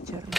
aprovecharlo.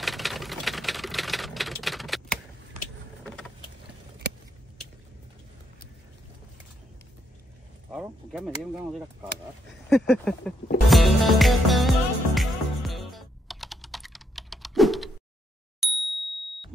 Claro, porque ya me dieron ganas de ir a cagar.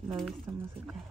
¿Dónde estamos acá?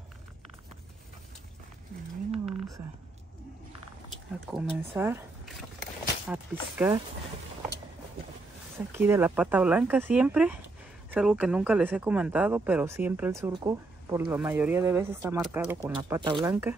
Bueno, vamos a, a comenzar a piscar. Es aquí de la pata blanca siempre. Es algo que nunca les he comentado, pero siempre el surco, por la mayoría de veces, está marcado con la pata blanca,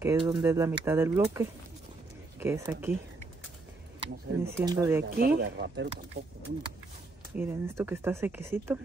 que es donde es la mitad del bloque, que es aquí. Siendo de aquí. Miren, esto que está sequecito,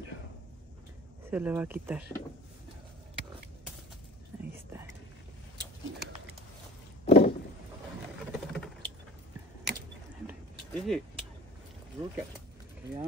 se le va a quitar. Ahí está.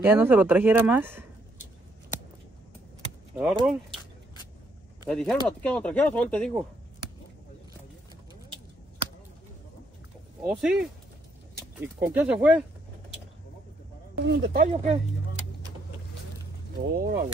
Ya no se lo trajera más. ¿Verdad, Rol? ¿Te dijeron a ti que no trajeras o él te dijo? ¿Oh, sí? ¿Y con qué se fue? ¿Un detalle o qué? Órale.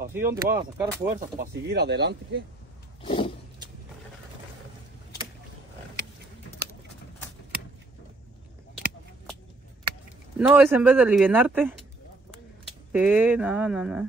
¿Así dónde vas a sacar fuerza para seguir adelante, qué? No, es en vez de alivianarte. Sí, no, no, no.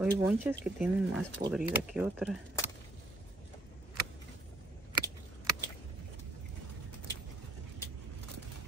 Hay bonches que tienen más podrida que otra.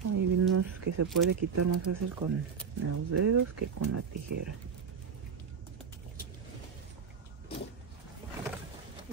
Hay unos que se puede quitar más fácil con los dedos que con la tijera.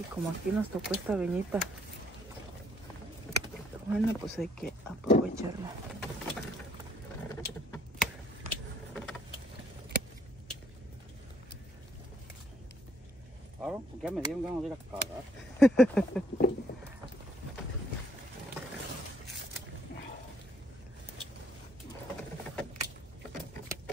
Y como aquí nos tocó esta veñita, bueno, pues hay que aprovecharla. Claro, porque me dieron ganas de ir a cagar.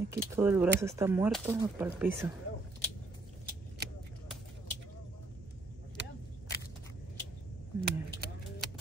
Aquí todo el brazo está muerto para el piso.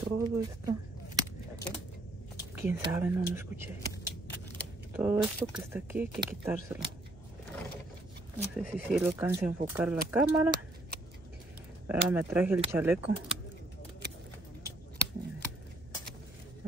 Todo esto, quién sabe, no lo escuché. Todo esto que está aquí hay que quitárselo. No sé si sí lo alcance a enfocar la cámara. Ahora me traje el chaleco.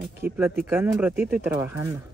Aquí platicando un ratito y trabajando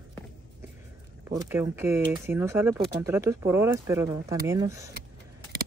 porque aunque si no sale por contrato es por horas, pero también nos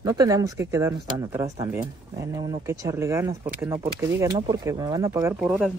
no tenemos que quedarnos tan atrás también. Tiene uno que echarle ganas, porque no porque diga, no, porque me van a pagar por horas,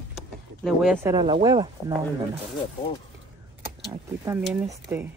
le voy a hacer a la hueva. No, no, no. Aquí también este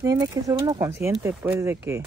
tiene que ser uno consciente pues de que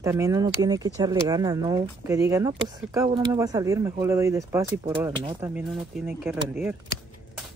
también uno tiene que echarle ganas, no que diga, no, pues al cabo no me va a salir, mejor le doy despacio y por horas, no, también uno tiene que rendir.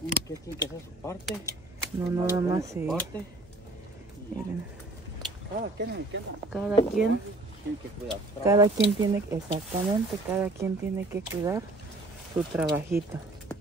Uno. No nada más parte. Miren, Cada quien, cada quien. Cada quien tiene, exactamente, cada quien tiene que cuidar su trabajito.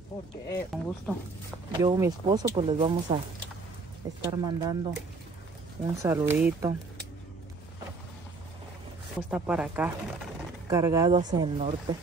Porque Con gusto. Yo o mi esposo pues les vamos a estar mandando un saludito. Está para acá, cargado hacia el norte.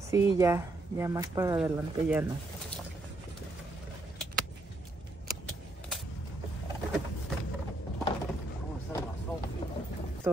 Sí, ya, ya más para adelante ya no. ¿Cómo está el vaso?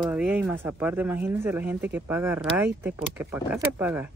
Todavía y más aparte, imagínense la gente que paga raite, porque para acá se paga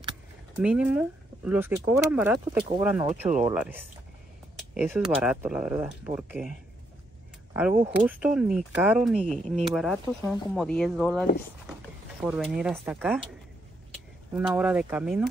mínimo. Los que cobran barato te cobran 8 dólares. Eso es barato, la verdad, porque algo justo, ni caro ni, ni barato, son como 10 dólares por venir hasta acá. Una hora de camino.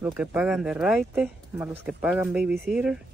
Lo que pagan de raite, más los que pagan babysitter.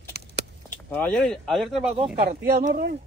Ayer, ayer traías dos carretillas, ¿no, Rol?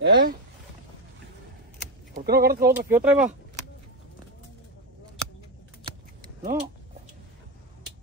¿Eh? ¿Por qué no agarraste la otra que yo traía? No,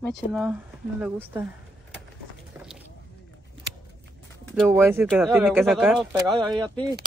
Meche no, no le gusta. Luego voy a decir que la tiene que sacar. pegada ahí a ti.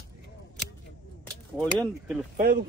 Los pedos.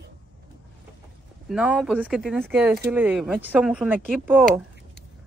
No, pues es que tienes que decirle, Meche, somos un equipo.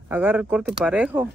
agarra el corte parejo.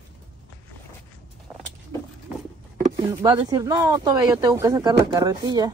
Va a decir, no, todavía yo tengo que sacar la carretilla.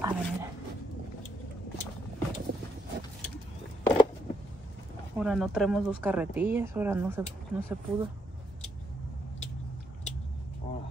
A ver, mira. Ahora no traemos dos carretillas, ahora no se, no se pudo. Oh,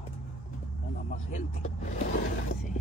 anda más gente. Sí.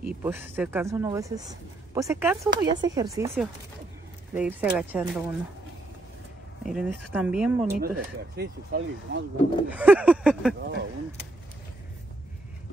Y pues se cansa uno a veces, pues se cansa uno y hace ejercicio de irse agachando uno. Miren, estos están bien bonitos.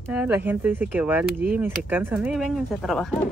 Ah, la gente dice que va al gym y se cansan y vénganse a trabajar.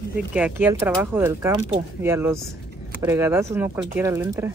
Dicen que aquí al trabajo del campo y a los fregadazos no cualquiera le entra.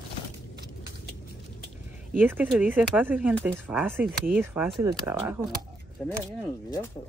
Y es que se dice fácil, gente, es fácil, sí, es fácil el trabajo. Se mira bien en los videos, pero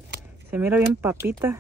Se mira bien papita.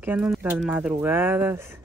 Que andan las madrugadas.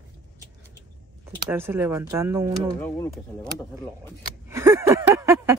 De estarse levantando uno. que se levanta a hacer lonche.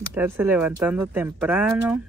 Estarse levantando temprano.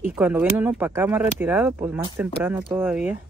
Y cuando viene uno para acá más retirado, pues más temprano todavía.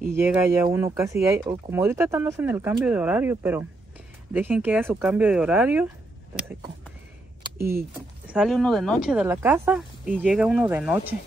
Y llega ya uno casi ahí. o Como ahorita estamos en el cambio de horario, pero dejen que haga su cambio de horario. Está seco. Y sale uno de noche de la casa y llega uno de noche.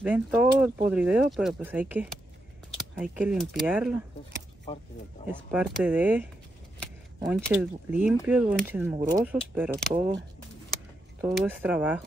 Ven todo el podridero, pero pues hay que, hay que limpiarlo. Es parte. Es parte de bonches limpios, bonches mugrosos, pero todo, todo es trabajo.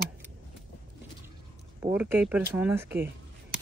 Porque hay personas que,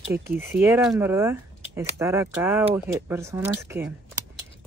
que quisieran, ¿verdad? Estar acá o personas que,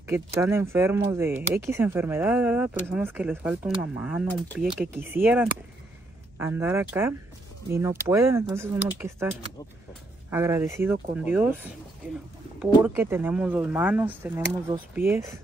que están enfermos de X enfermedad, ¿verdad? Personas que les falta una mano, un pie, que quisieran andar acá y no pueden. Entonces uno hay que estar agradecido con Dios porque tenemos dos manos, tenemos dos pies.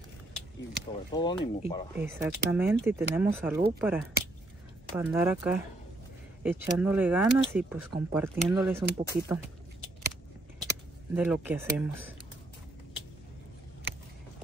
Y sobre todo ánimo para exactamente, y tenemos salud para, para andar acá echándole ganas y pues compartiéndoles un poquito de lo que hacemos.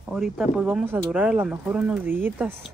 Ahorita pues vamos a durar a lo mejor unos días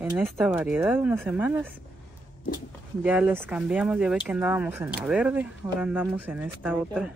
en esta variedad, unas semanas. Ya les cambiamos, ya ve que andábamos en la verde, ahora andamos en esta otra.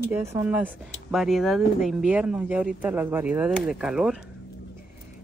ya son las variedades de invierno, ya ahorita las variedades de calor.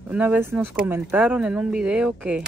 Una vez nos comentaron en un video que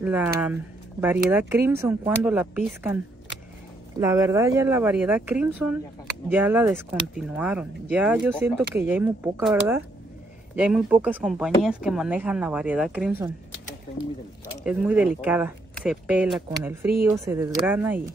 la variedad Crimson cuando la piscan. La verdad ya la variedad Crimson Ya la descontinuaron. Ya yo siento que ya hay muy poca, ¿verdad? Ya hay muy pocas compañías que manejan la variedad Crimson. Es muy delicada. Se pela con el frío, se desgrana y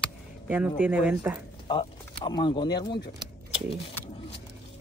ya no tiene puedes venta. A, mangonear mucho. Sí.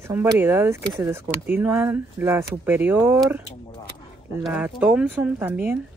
Son variedades que se descontinúan. La superior, la. Thompson también.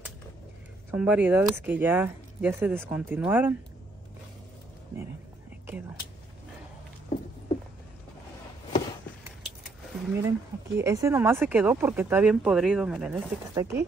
Son variedades que ya, ya se descontinuaron. Miren, ahí quedó. Pues miren, aquí, ese nomás se quedó porque está bien podrido. Miren, este que está aquí.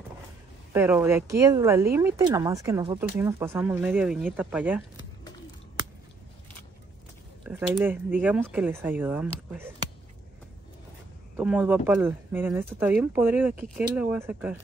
Pero de aquí es la límite, nomás que nosotros sí nos pasamos media viñita para allá. Pues ahí le, digamos que les ayudamos, pues. Tomos va para el... Miren, esto está bien podrido aquí. ¿Qué le voy a sacar?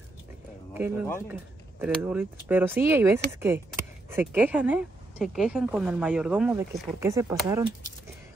¿Qué le voy a sacar? Tres bolitas. Pero sí, hay veces que se quejan, ¿eh? Se quejan con el mayordomo de que por qué se pasaron.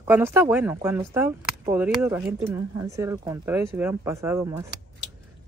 Cuando está bueno, cuando está podrido, la gente no. De ser al contrario, se hubieran pasado más.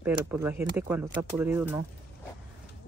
Pero pues la gente cuando está podrido no.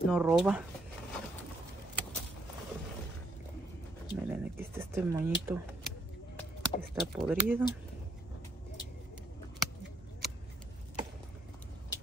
No roba. Miren, aquí está este moñito. Está podrido.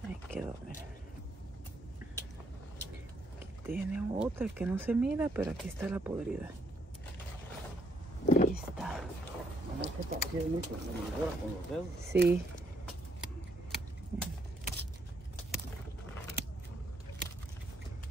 Ahí quedó, miren. Tiene otra que no se mira, pero aquí está la podrida. Ahí está. Sí.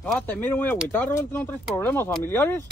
Ah, te miro muy agüitado, Raúl, ¿no traes problemas familiares?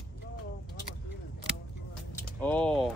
Oh,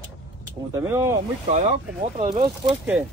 como te miro muy callado, como otras veces, pues que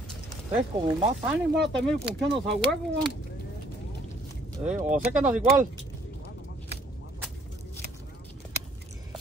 traes como más ánimo, ahora te miro con que andas a huevo. Eh, o sé que andas igual.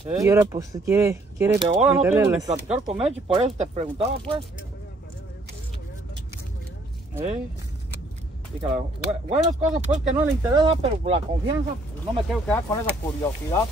¿Eh? Y ahora pues quiere, quiere Porque ahora no tengo ni las... platicar con Mechi, por eso te preguntaba, pues. ¿Eh? Y que la- bu- buenas cosas, pues, que no le interesa, pero por la confianza, pues, no me quiero quedar con esa curiosidad.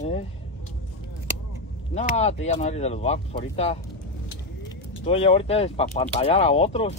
¿Eh? No, tú ya no eres de los bajos ahorita. Tú ya ahorita eres para pantallar a otros.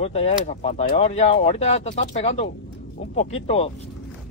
Ahorita ya pantallar, ya, ahorita ya te estás pegando un poquito.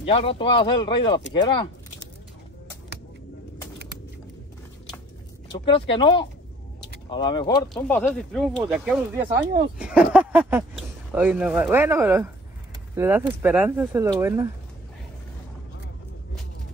Ya al rato vas a ser el rey de la tijera. ¿Tú crees que no? A lo mejor tú vas a ser si triunfo de aquí a unos 10 años. Hoy no Bueno, pero le das esperanza, eso es lo bueno.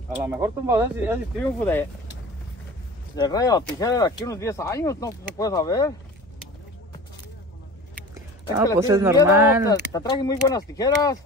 A lo mejor tú vas a triunfo de, de rey de la tijera de aquí a unos 10 años. No se puede saber. Que le pues es miedo, normal. Te, te traje muy buenas tijeras.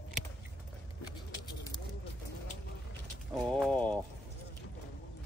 Oh.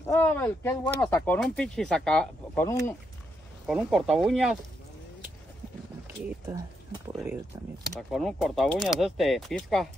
Ah, el que es bueno hasta con un pinche saca, con un con un corta uñas, Quita, no podría también. hasta con un corta uñas este pisca.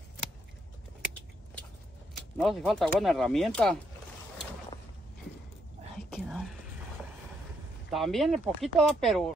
No hace falta buena herramienta. Ay, quedó. También el poquito da, pero